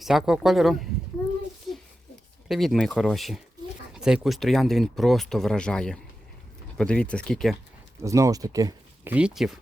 Всякого кольору. Привіт, мої хороші. Цей кущ троянди він просто вражає. Подивіться, скільки знову ж таки квітів.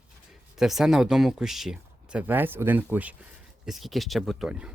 Це все на одному кущі. Це весь один кущ. І скільки ще бутонів.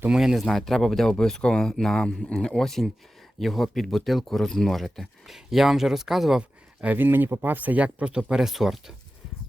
Тому я не знаю, треба буде обов'язково на осінь його під бутилку розмножити. Я вам вже розказував, е, він мені попався як просто пересорт,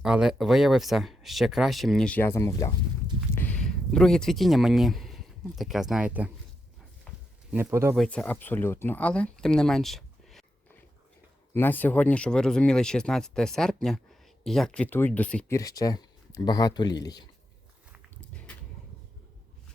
але виявився ще кращим, ніж я замовляв. Друге цвітіння мені таке, знаєте, не подобається абсолютно, але тим не менше. У нас сьогодні, щоб ви розуміли, 16 серпня, і як квітують до сих пір ще багато лілій.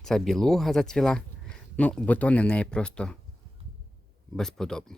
Це білуга зацвіла. Ну, бутони в неї просто безподобні.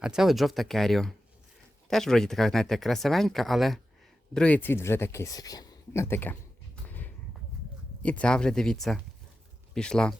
А це от жовта керіо. Теж вроді така, знаєте, красивенька, але другий цвіт вже такий собі. Ну таке. І ця вже, дивіться, пішла.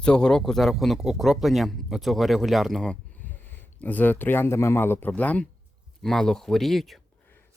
Цього року за рахунок окроплення, оцього регулярного, з трояндами мало проблем, мало хворіють,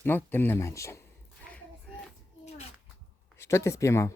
але тим не менше. Що ти спіймав?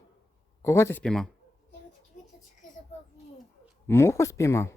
Кого ти спіймав? Я от квіточки забав мух. Муху спіймав?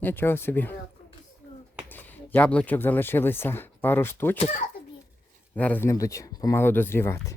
Нічого собі. Яблучок залишилося пару штучок. Зараз вони будуть помало дозрівати.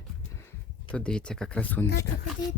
Тут дивіться, яка красунечка. Я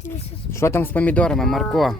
Що там з помідорами, Марко?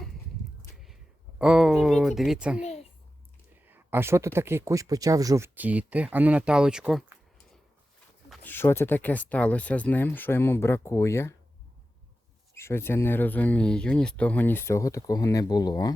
О, дивіться. А що тут такий кущ почав жовтіти? Ану, Наталочко. Що це таке сталося з ним? Що йому бракує? Щось я не розумію. Ні з того, ні з цього такого не було.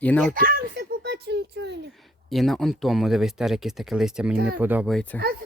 І на, от... Там все побачу нічого не. і на он тому, дивись, теж якесь таке листя мені не подобається. А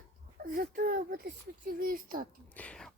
за- зато буде суцільний стати.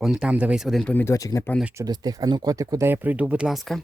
Он там, дивись, один помідорчик, напевно, що достиг. Ану, котику, де я пройду, будь ласка.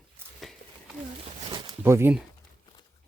Бо він.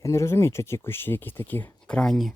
Я не розумію, що ті кущі якісь такі крайні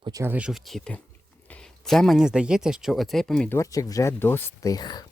почали жовтіти. Це мені здається, що оцей помідорчик вже достиг.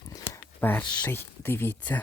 Перший, дивіться.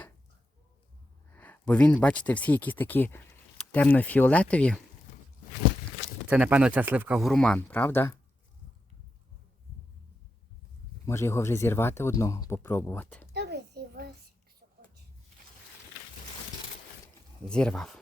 Бо він, бачите, всі якісь такі темно-фіолетові. Це, напевно, ця сливка гурман, правда? Може його вже зірвати одного, попробувати. Добре, зівайся, якщо хочеш. Зірвав.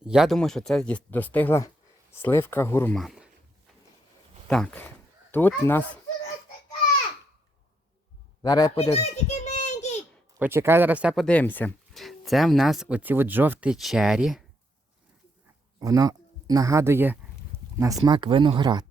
Я думаю, що це достигла сливка гурман. Так, тут у нас. Зараз я подивлюсь. Такий маленький. Почекай, зараз все подивимося. Це в нас оці от жовті чері. Воно нагадує на смак виноград.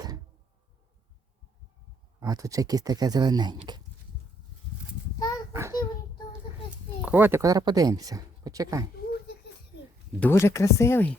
А тут ще якесь таке зелененьке. Так, дуже красивий. Котик, зараз подивимося. Почекай. Дуже красивий.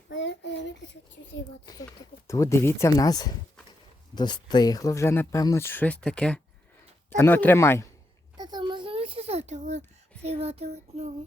Тут дивіться, в нас достигло вже, напевно, щось таке. Ану, тримай. Тато, можна жовтого зівати одного?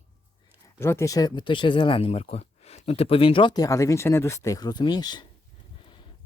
Жовтий ще, той ще зелений, Марко. Ну, типу, він жовтий, але він ще не достиг, розумієш?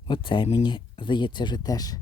Оцей мені, здається, вже теж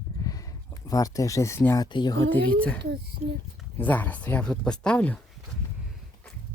варто ще зняти його, Ну, дивіться. Зараз я тут поставлю.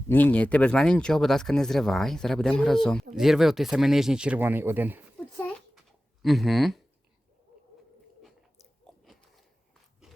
Ні, ні, ти без мене нічого, будь ласка, не зривай. Зараз будемо разом. Зірви той самий нижній червоний один. Оцей? Угу.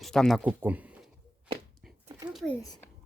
Став на кубку.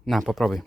На, попробуй.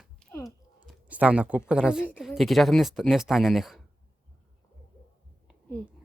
Став на кубку зараз. Тільки часом не, встань на них.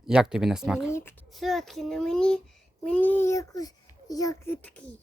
Як тобі на смак? Мені такі але мені, мені якось і такий.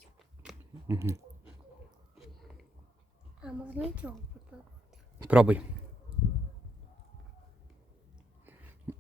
Угу. А можна цього попробувати? Пробуй.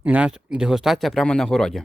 У нас дегустація прямо на городі.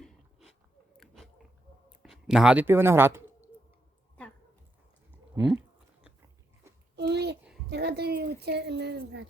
Нагадуй твій виноград. Так. М? Мені нагадує це нагадує.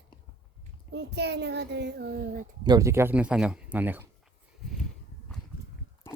Мені це нагадує нагадує. Добре, тільки разом не стань на- на них.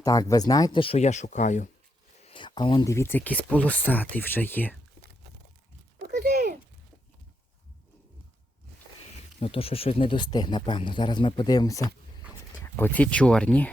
Так, ви знаєте, що я шукаю? А вон дивіться, якийсь полосатий вже є. Покажи. Ну то що щось не достиг, напевно. Зараз ми подивимося. Оці чорні.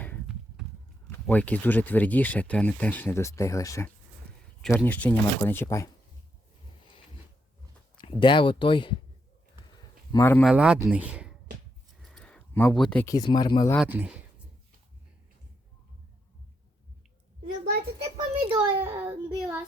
Ой, якісь дуже твердіше, то вони теж не достигли ще. Чорні ще ні, Марко, не чіпай. Де отой мармеладний? Мав бути якийсь мармеладний. Ви бачите помідори е, вас?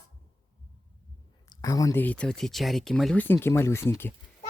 А вон дивіться, оці чарики малюсенькі, малюсенькі. Та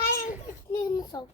я знесов.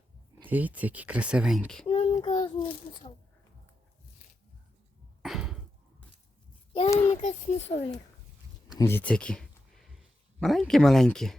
Дивіться, які красивенькі. Я ніколи не знесов. Я ніколи не знесов їх. Дивіться, які. Маленькі-маленькі.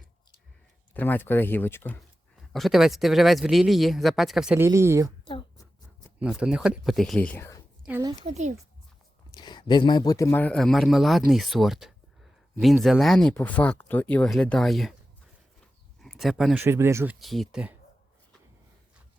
Тримайте коли гілочку. А що ти весь, ти вже весь в лілії? Запацькався лілією? Так. Ну, то не ходи по тих ліліях. Я не ходив. Десь має бути мар- е, мармеладний сорт. Він зелений по факту і виглядає. Це, певно, щось буде жовтіти.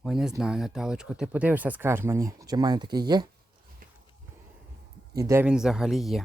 Ой, не знаю, Наталочко, ти подивишся, скаж мені, чи в мене такий є? І де він взагалі є.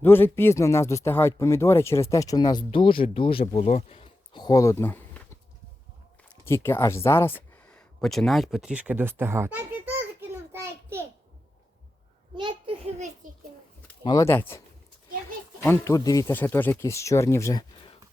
Дуже пізно в нас достигають помідори через те, що в нас дуже-дуже було холодно. Тільки аж зараз починають потрішки достигати. Молодець. Он тут, дивіться, ще теж якісь чорні вже.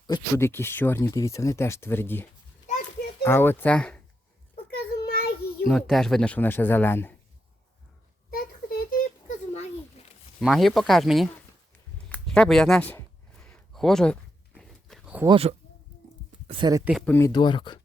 Ось тут якісь чорні, дивіться, вони теж тверді. А оце, покажу магію. ну теж видно, що воно ще зелене. Магію. Магію покаж мені. Чекай, бо я знаєш, ходжу, ходжу серед тих помідорок.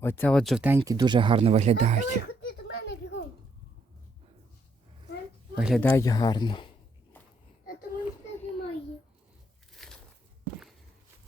Оце от жовтенькі дуже гарно виглядають. Ходи до мене бігом. Виглядають гарно.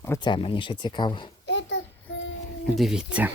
Оце мені ще цікаво. Е, Дивіться.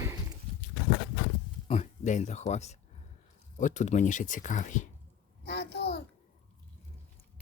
Ой, де він заховався. От тут мені ще цікавий. Тато.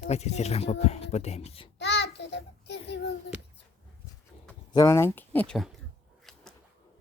Давайте зірвемо, подивимось. Тато, ти випічку. Зелененький? Нічого.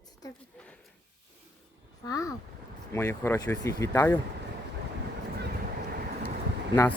Це тебе. Вау. Мої хороші, усіх вітаю. У нас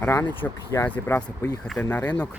раночок, я зібрався поїхати на ринок.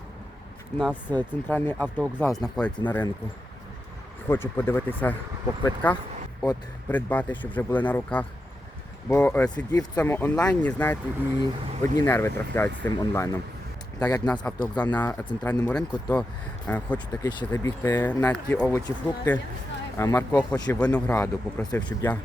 У нас е, центральний автовокзал знаходиться на ринку. Хочу подивитися по квитках, от придбати, щоб вже були на руках. Бо е, сидів в цьому онлайні, знаєте, і одні нерви трафляють з цим онлайном. Так як в нас автовокзал на центральному ринку, то е, хочу таки ще забігти на ті овочі, фрукти. Марко хоче винограду, попросив, щоб я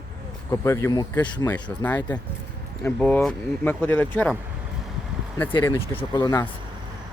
купив йому кишмишу, знаєте. Бо ми ходили вчора на ці риночки, що коло нас,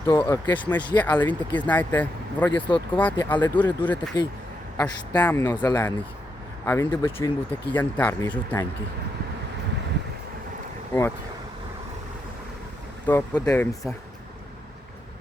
то е, кишмиш є, але він такий, знаєте, вроді солодкуватий, але дуже-дуже такий аж темно-зелений. А він любить, що він був такий янтарний, жовтенький. От. То подивимося.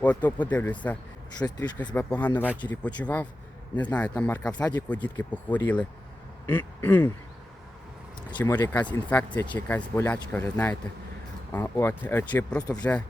От то подивлюся. Щось трішки себе погано ввечері почував. Не знаю, там Марка в садіку дітки похворіли. чи може якась інфекція, чи якась болячка, вже знаєте. От, е, чи просто вже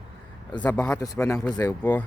забагато себе нагрузив, бо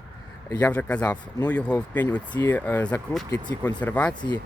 я вже казав, ну його в пень оці е, закрутки, ці консервації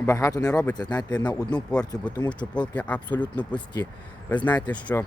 багато не робиться, знаєте, на одну порцію, бо тому що полки абсолютно пусті. Ви знаєте, що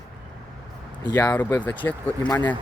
я робив зачистку і в мене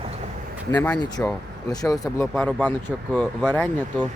нема нічого. Лишилося було пару баночок е, варення, то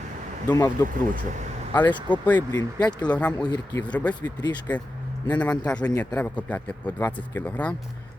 думав докручу. Але ж купи, блін, 5 кг огірків, зроби собі трішки, не навантажуй, ні, треба купляти по 20 кг.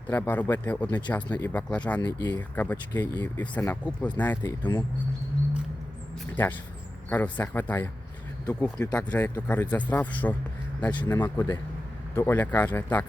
Треба робити одночасно і баклажани, і кабачки, і, і все на купу, знаєте, і тому теж кажу, все хватає. Ту кухню так вже, як то кажуть, засрав, що далі нема куди. То Оля каже, так,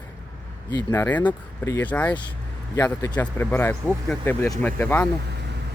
їдь на ринок, приїжджаєш, я за той час прибираю кухню, ти будеш мити ванну,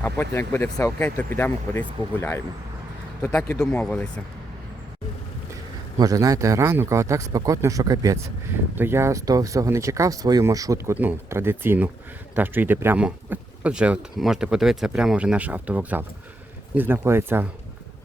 а потім, як буде все окей, то підемо кудись погуляємо. То так і домовилися. Може, знаєте, ранок, але так спекотно, що капець. То я з того всього не чекав свою маршрутку, ну, традиційну, та, що йде прямо. Отже, от, можете подивитися прямо вже наш автовокзал. Він знаходиться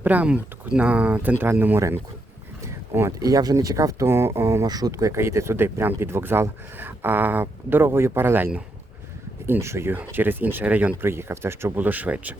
прямо на центральному ринку. От, і я вже не чекав ту маршрутку, яка їде сюди, прямо під вокзал, а дорогою паралельно, іншою, через інший район проїхав, це що було швидше.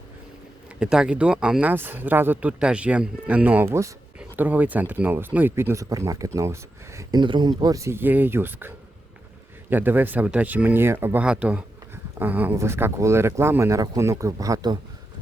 І так йду, а в нас зразу тут теж є Новус, торговий центр Новус, ну і відповідно супермаркет Новус. І на другому поверсі є Юск. Я дивився, до речі, мені багато а, вискакували реклами на рахунок багато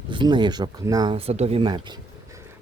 знижок на садові меблі.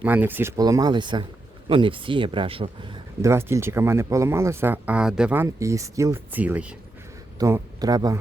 У мене всі ж поламалися. Ну не всі, я брешу. Два стільчика в мене поламалися, а диван і стіл цілий. То треба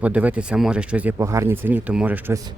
подивитися, може щось є по гарній ціні, то може щось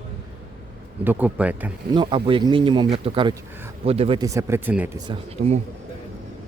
докупити. Ну або як мінімум, як то кажуть, подивитися, прицінитися. Тому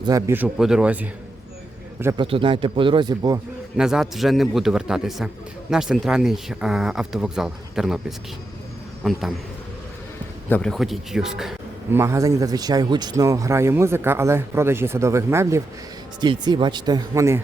забіжу по дорозі. Вже просто знаєте по дорозі, бо назад вже не буду вертатися. Наш центральний автовокзал Тернопільський. Он там. Добре, ходіть, Юск. В магазині зазвичай гучно грає музика, але продажі садових меблів, стільці, бачите, вони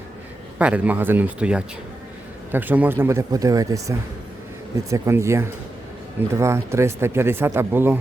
перед магазином стоять. Так що можна буде подивитися. Дивіться, як він є 2 350, а було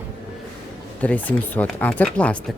3700. А це пластик.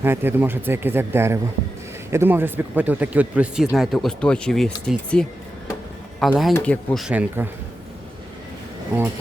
Знаєте, я думав, що це якесь як дерево. Я думав вже собі купити отакі от прості, знаєте, устойчиві стільці, а легенькі, як пушинка. От.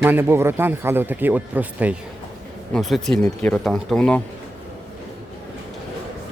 У мене був ротанг, але отакий от простий. Ну, суцільний такий ротанг, то воно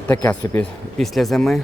таке собі після зими.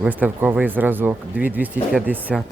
Виставковий зразок 2250.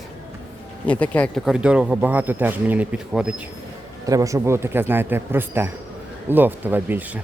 Ні, таке, як то дорого багато теж мені не підходить. Треба, щоб було таке, знаєте, просте, лофтове більше.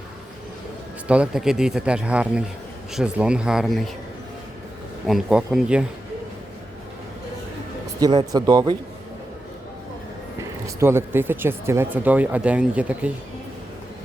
Столик такий, дивіться, теж гарний. Шезлон гарний. Он кокон є. Стілець садовий. Столик тисяча, стілець садовий, а де він є такий?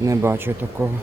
Не бачу такого.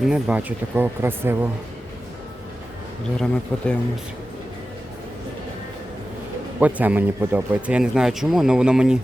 Не бачу такого красивого. Зараз ми подивимось. Оце мені подобається. Я не знаю чому, але воно мені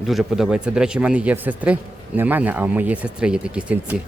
дуже подобається. До речі, в мене є в сестри, не в мене, а в моєї сестри є такі стільці.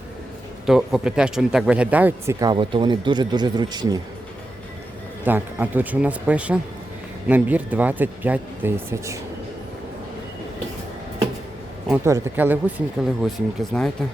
То, попри те, що вони так виглядають цікаво, то вони дуже-дуже зручні. Так, а тут що у нас пише? Набір 25 тисяч. О, теж таке легусіньке-легусіньке, знаєте?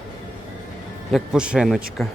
Як пушиночка.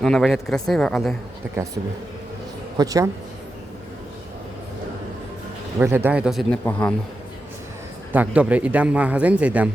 Ну, на вигляд красиве, але таке собі. Хоча виглядає досить непогано. Так, добре, йдемо в магазин, зайдемо.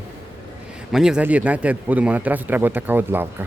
Мені взагалі, знаєте, подумав, на терасу треба така от лавка.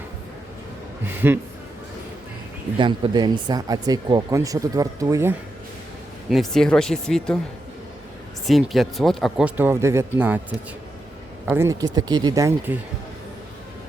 Йдемо подивимося, а цей кокон, що тут вартує? Не всі гроші світу. 7500, а коштував 19. Але він якийсь такий ріденький,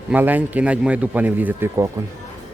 маленький, навіть моя дупа не влізе той кокон.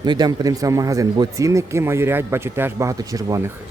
Ну йдемо подивимося в магазин, бо цінники майорять, бачу, теж багато червоних.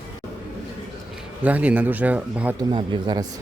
Взагалі на дуже багато меблів зараз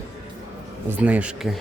знижки.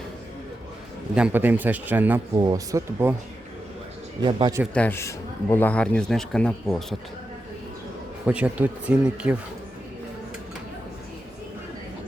Йдемо подивимося ще на посуд, бо я бачив теж була гарна знижка на посуд. Хоча тут цінників.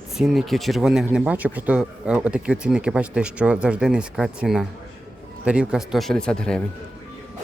Цінників червоних не бачу, просто е, отакі от цінники, бачите, що завжди низька ціна. Тарілка 160 гривень.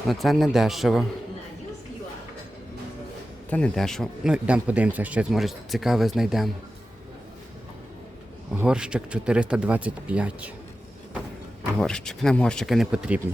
Ну це не дешево. Це не дешево. Ну, йдемо подивимося, ще може цікаве знайдемо. Горщик 425. Горщик. Нам горщики не потрібні.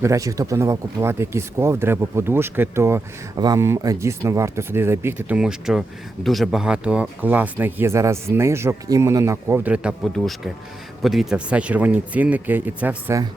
До речі, хто планував купувати якісь ковдри або подушки, то вам е, дійсно варто сюди забігти, тому що дуже багато класних є зараз знижок іменно на ковдри та подушки. Подивіться, все червоні цінники, і це все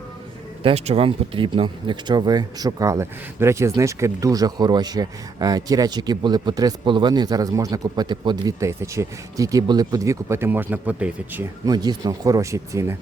те, що вам потрібно, якщо ви шукали. До речі, знижки дуже хороші. Е, Ті речі, які були по 3,5, зараз можна купити по 2 тисячі. Ті, які були по 2, купити можна по тисячі. Ну, дійсно, хороші ціни.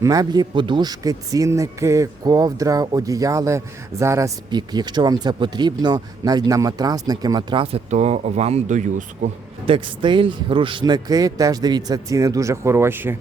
Меблі, подушки, цінники, ковдра, одіяли зараз пік. Якщо вам це потрібно, навіть на матрасники, матраси, то вам до юску. Текстиль, рушники, теж дивіться, ціни дуже хороші.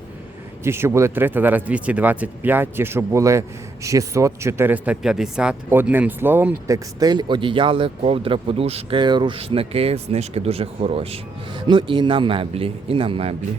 Ті, що були 300, зараз 225, ті, що були 600, 450. Одним словом, текстиль, одіяли, ковдра, подушки, рушники, знижки дуже хороші. Ну і на меблі, і на меблі.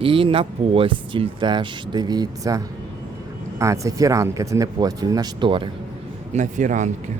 І на постіль теж дивіться. А, це фіранки, це не постіль, на штори. На фіранки.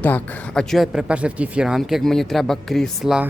Так, а чого я приперся в ті фіранки, як мені треба крісла?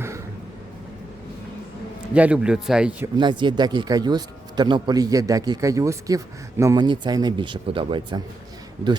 Я люблю цей. У нас є декілька юск. В Тернополі є декілька юсків, але мені цей найбільше подобається.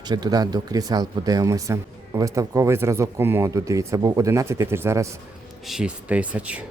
Ще туди до крісел подивимося. Виставковий зразок комоду, дивіться, був 11 тисяч, зараз 6 тисяч.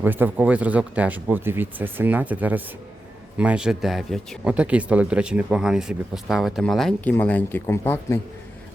Виставковий зразок теж був, дивіться, 17, зараз майже 9. Отакий столик, до речі, непоганий собі поставити. Маленький, маленький, компактний.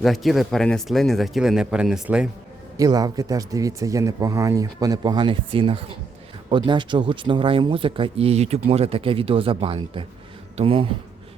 Захотіли, перенесли, не захотіли, не перенесли. І лавки теж, дивіться, є непогані, по непоганих цінах. Одне, що гучно грає музика, і YouTube може таке відео забанити. Тому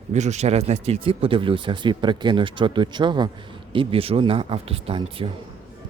біжу ще раз на стільці, подивлюся, свій прикину, що тут чого, і біжу на автостанцію.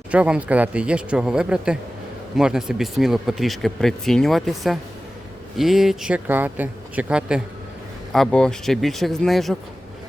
Що вам сказати, є з чого вибрати. Можна собі сміло потрішки прицінюватися і чекати. Чекати або ще більших знижок,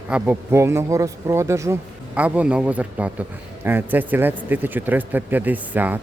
або повного розпродажу, або нову зарплату. Е, Це стілець 1350.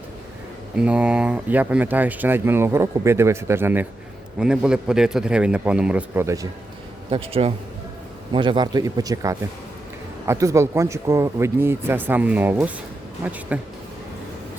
Ну, я пам'ятаю, що навіть минулого року, бо я дивився теж на них, Вони були по 900 гривень на повному розпродажі. Так що, може, варто і почекати. А тут з балкончику видніється сам Новус. Бачите?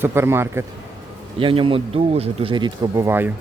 Супермаркет. Я в ньому дуже-дуже рідко буваю.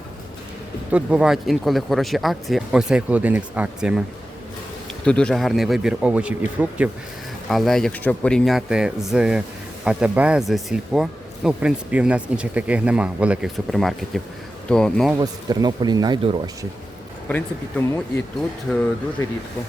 Тут бувають інколи хороші акції, ось цей холодильник з акціями. Тут дуже гарний вибір овочів і фруктів, але якщо порівняти з АТБ, з Сільпо, ну, в принципі, в нас інших таких нема великих супермаркетів, то Новос в Тернополі найдорожчий. В принципі, тому і тут е, дуже рідко.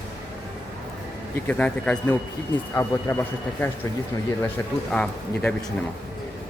Тільки, знаєте, якась необхідність або треба щось таке, що дійсно є лише тут, а ніде більше нема.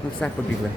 Ну все, побігли.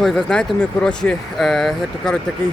Ой, ви знаєте, ми, коротше, е, то кажуть, такий,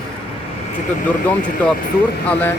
чи то дурдом, чи то абсурд, але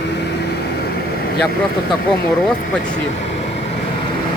я просто в такому розпачі,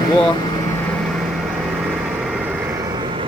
бо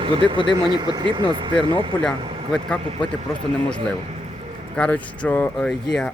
туди, куди мені потрібно, з Тернополя квитка купити просто неможливо. Кажуть, що е, є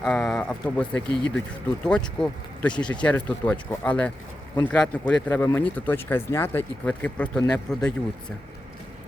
автобуси, які їдуть в ту точку, точніше через ту точку, але конкретно, коли треба мені, то точка знята і квитки просто не продаються.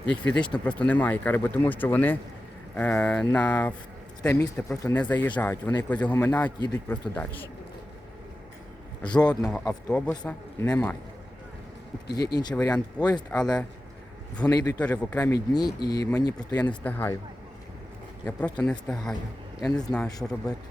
Їх фізично просто немає, каже, бо тому що вони е, на, те місце просто не заїжджають. Вони якось його минають і їдуть просто далі. Жодного автобуса немає. Є інший варіант поїзд, але вони йдуть теж в окремі дні і мені просто я не встигаю. Я просто не встигаю. Я не знаю, що робити.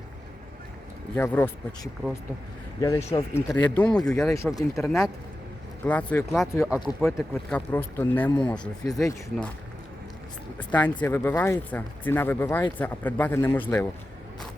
Я в розпачі просто. Я зайшов в інтернет. Я думаю, я зайшов в інтернет, клацаю, клацаю, а купити квитка просто не можу. Фізично. Станція вибивається, ціна вибивається, а придбати неможливо.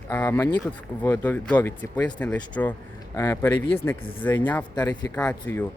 А мені тут в довідці пояснили, що е, перевізник зайняв тарифікацію,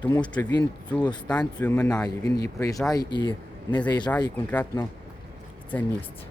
тому що він цю станцію минає. Він її проїжджає і не заїжджає конкретно в це місце.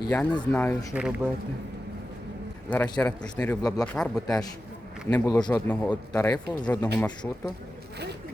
Я не знаю, що робити. Зараз ще раз прошнирю Блаблакар, бо теж не було жодного тарифу, жодного маршруту.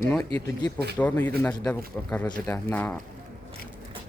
Ну і тоді повторно їду на ЖД, кажу ЖД, на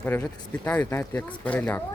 перевжити спітаю, знаєте, як з переляку.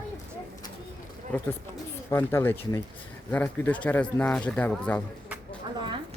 Просто спантеличений. Зараз піду ще раз на ЖД вокзал.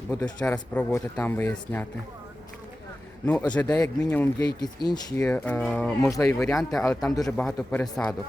Буду ще раз пробувати там виясняти. Ну, ЖД, як мінімум, є якісь інші е, можливі варіанти, але там дуже багато пересадок.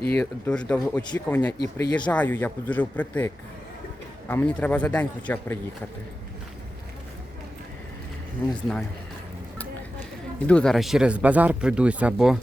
І дуже довге очікування. І приїжджаю я дуже впритик. А мені треба за день хоча б приїхати. Не знаю. Йду зараз через базар, пройдуся, бо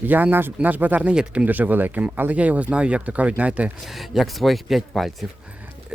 я наш, наш базар не є таким дуже великим, але я його знаю, як то кажуть, знаєте, як своїх п'ять пальців.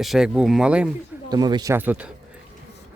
Ще як був малим, то ми весь час тут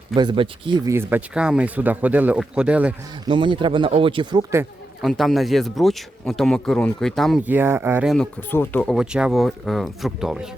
без батьків і з батьками сюди ходили, обходили. Ну мені треба на овочі, фрукти. Он там у нас є збруч у тому керунку, і там є е, ринок суто овочево-фруктовий.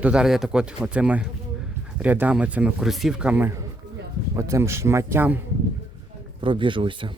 То зараз я так от оцими рядами, цими кросівками, оцим шматтям пробіжуся.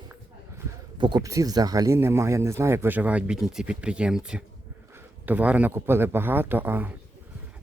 Покупців взагалі немає. Я не знаю, як виживають бідні ці підприємці. Товару накупили багато, а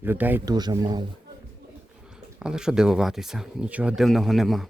людей дуже мало. Але що дивуватися, нічого дивного нема.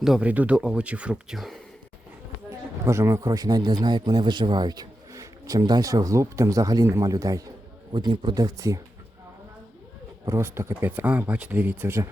Добре, йду до овочів фруктів. Боже мой, коротше, навіть не знаю, як вони виживають. Чим далі вглуб, тим взагалі нема людей. Одні продавці. Просто капець. А, бачите, дивіться, вже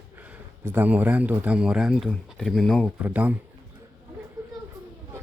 здам оренду, дам оренду, терміново продам.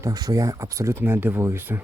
Так що я абсолютно не дивуюся.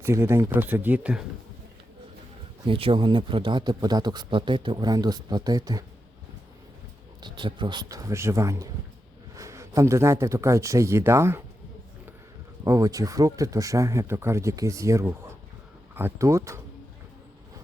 Цілий день просидіти, нічого не продати, податок сплатити, оренду сплатити. То Це просто виживання. Там, де знаєте, як то кажуть, ще їда, овочі, фрукти, то ще, як то кажуть, якийсь є рух. А тут,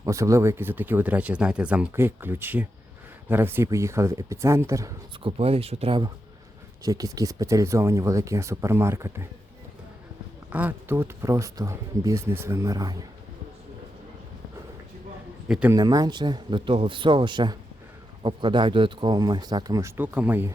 особливо якісь такі от речі, знаєте, замки, ключі. Зараз всі поїхали в епіцентр, скупили, що треба, чи якісь такі спеціалізовані великі супермаркети. А тут просто бізнес вимирає. І тим не менше, до того всього ще обкладають додатковими всякими штуками. І...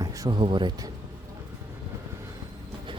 Ай, що говорити?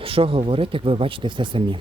Що говорити, як ви бачите все самі.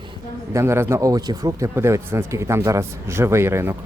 Йдемо зараз на овочі, фрукти, подивитися, наскільки там зараз живий ринок.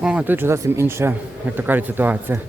О, тут же зовсім інша, як то кажуть, ситуація.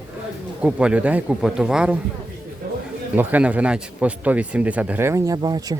Купа людей, купа товару. Лохина вже навіть по 180 гривень я бачу.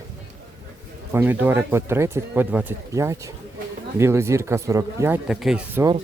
Помідори по 30, по 25. Білозірка 45, такий 40,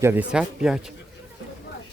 55.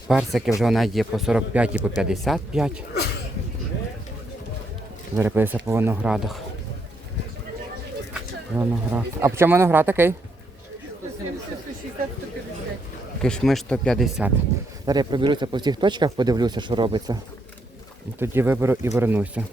Персики вже навіть є по 45 і по 55. Зараз по виноградах. Виноград. А по чому виноград такий? Кишмиш 150. Зараз я пробіруся по всіх точках, подивлюся, що робиться. І тоді виберу і вернуся.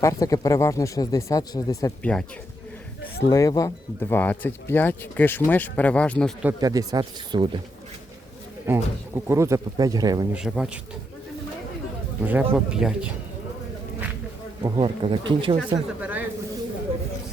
Персики переважно 60-65. Слива 25. Кишмиш переважно 150 всюди. О, кукурудза по 5 гривень, вже бачите? Вже по 5. Огорка закінчилася.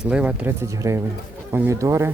Слива 30 гривень. Помідори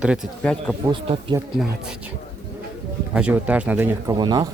35, капуста 15. Ажіотаж на динях кавунах.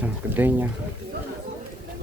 Так, диня.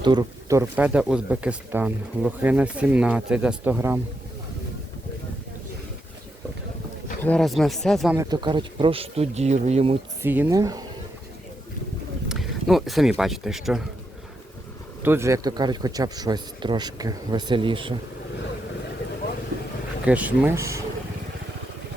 Тур, торпеда Узбекистан. Лохина 17 за 100 грам. Зараз ми все з вами, то кажуть, проштудіруємо ціни. Ну, самі бачите, що тут же, як то кажуть, хоча б щось трошки веселіше. Кишмиш.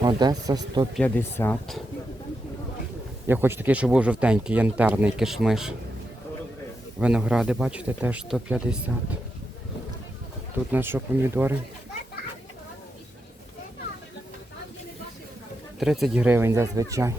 Одеса 150. Я хочу такий, щоб був жовтенький, янтарний кишмиш. Виногради, бачите, теж 150. Тут у нас що помідори? 30 гривень зазвичай.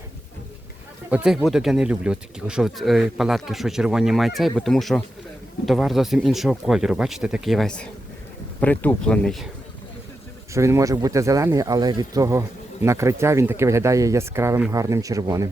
Оцих будок я не люблю, таких, що е, палатки, що червоні мають цей, бо тому що товар зовсім іншого кольору. Бачите, такий весь притуплений. Що він може бути зелений, але від того накриття він таки виглядає яскравим гарним червоним.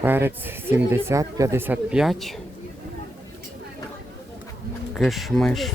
Перець 70, 55. Кишмиш.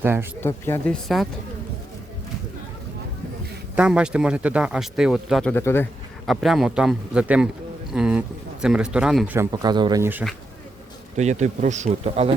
Теж 150. Там, бачите, можна туди, аж ти, от туди, туди, туди. А прямо там, за тим цим рестораном, що я вам показував раніше, то є той прошуто. Але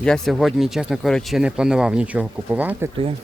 я сьогодні, чесно кажучи, не планував нічого купувати, то я,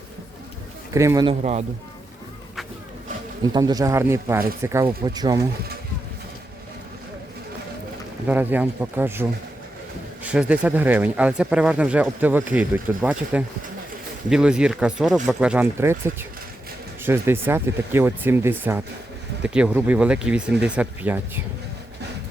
крім винограду. Там дуже гарний перець, цікаво по чому. Зараз я вам покажу. 60 гривень, але це переважно вже оптовики йдуть. Тут бачите? Білозірка 40, баклажан 30, 60 і такі от 70. Такий грубий великий 85.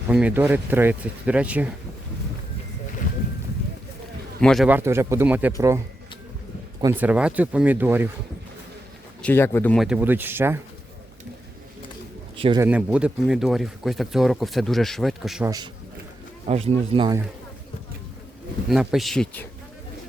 Помідори 30. До речі, може варто вже подумати про консервацію помідорів. Чи як ви думаєте, будуть ще? Чи вже не буде помідорів? Якось так цього року все дуже швидко, що аж, аж не знаю. Напишіть,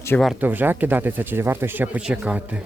чи варто вже кидатися, чи варто ще почекати.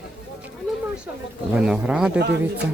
Виногради, дивіться.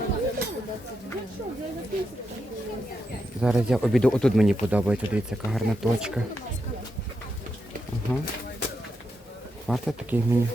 Зараз я обіду. Отут мені подобається, дивіться, яка гарна точка. Ага. Бачите, такий мені.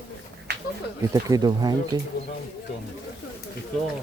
І такий довгенький.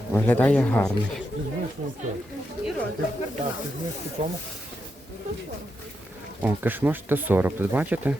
Виглядає гарний. О, кишмош 140, тут бачите?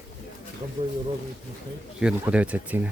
Він подивиться ціни.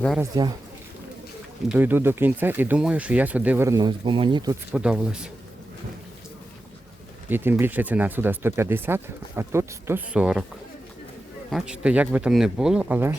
Зараз я дойду до кінця і думаю, що я сюди вернусь, бо мені тут сподобалось. І тим більше ціна сюди 150, а тут 140. Бачите, як би там не було, але,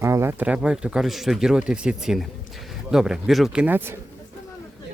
але треба, як то кажуть, штудірувати всі ціни. Добре, біжу в кінець,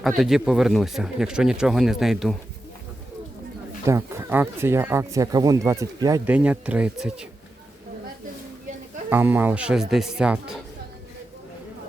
а тоді повернуся, якщо нічого не знайду. Так, акція, акція кавун 25, диня 30. Амал 60.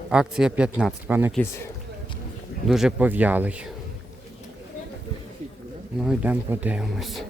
Акція 15. Пан якийсь дуже пов'ялий. Ну йдемо подивимось.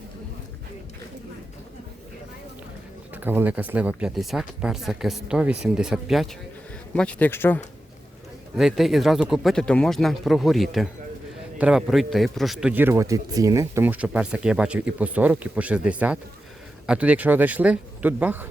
Така велика слива 50, персики 185. Бачите, якщо зайти і зразу купити, то можна прогоріти. Треба пройти, проштудірувати ціни, тому що персики я бачив і по 40, і по 60. А тут, якщо зайшли, тут бах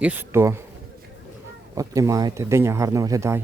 і 100. От і маєте. Диня гарно виглядає.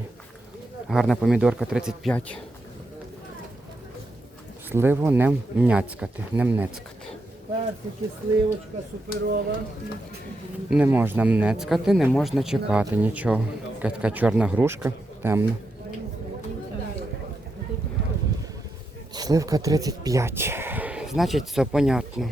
Гарна помідорка 35. Сливу не мняцькати, не мнецькати. Персики, сливочка суперова. Не можна мнецькати, не можна чіпати нічого. Якась така чорна грушка, темна. Сливка 35. Значить, все понятно.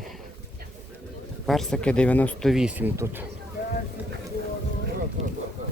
Персики 98 тут.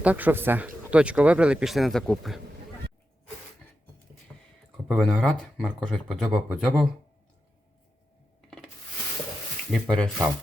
Так що все. Точку вибрали, пішли на закупи. Купив виноград, Марко щось подзьобав, подзьобав. І перестав.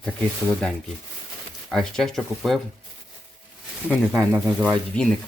Такий солоденький. А ще що купив, ну не знаю, нас називають віник.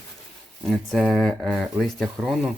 Це е, листя хрону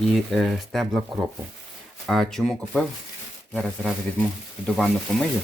і е, стебла кропу. А чому купив? Зараз зразу візьму до ванну помию.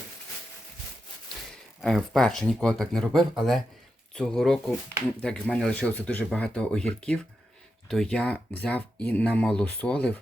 Е, вперше ніколи так не робив, але цього року, як в мене лишилося дуже багато огірків, то я взяв і намалосолив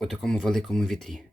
в такому великому вітрі.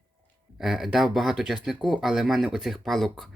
Дав багато часнику, але в мене оцих палок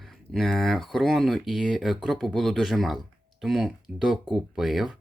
хрону і кропу було дуже мало. Тому докупив.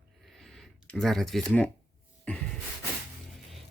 Зараз візьму.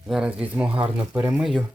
Зараз візьму гарно перемию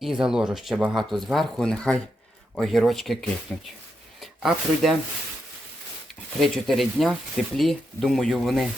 і заложу ще багато зверху, нехай огірочки киснуть. А пройде 3-4 дня в теплі, думаю, вони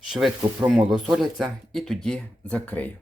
швидко промолосоляться і тоді закрию.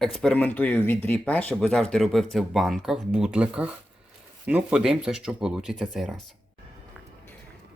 Експериментую в відрі перше, бо завжди робив це в банках, в бутликах. Ну, подивимося, що вийде цей раз.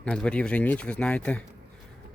На дворі вже ніч, ви знаєте.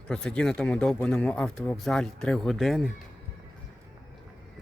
Просидів на тому довбаному автовокзалі 3 години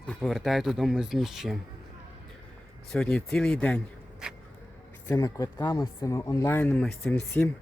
і повертаю додому з нічим. Сьогодні цілий день з цими квитками, з цими онлайнами, з цим всім.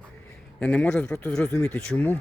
Я не можу просто зрозуміти, чому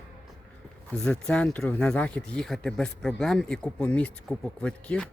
з центру на захід їхати без проблем і купу місць, купу квитків,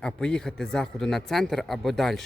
а поїхати з заходу на центр або далі.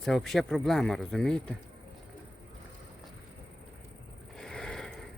Це взагалі проблема, розумієте?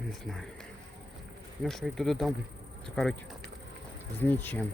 Не знаю. Ну що, йду додому. Це кажуть, з нічим.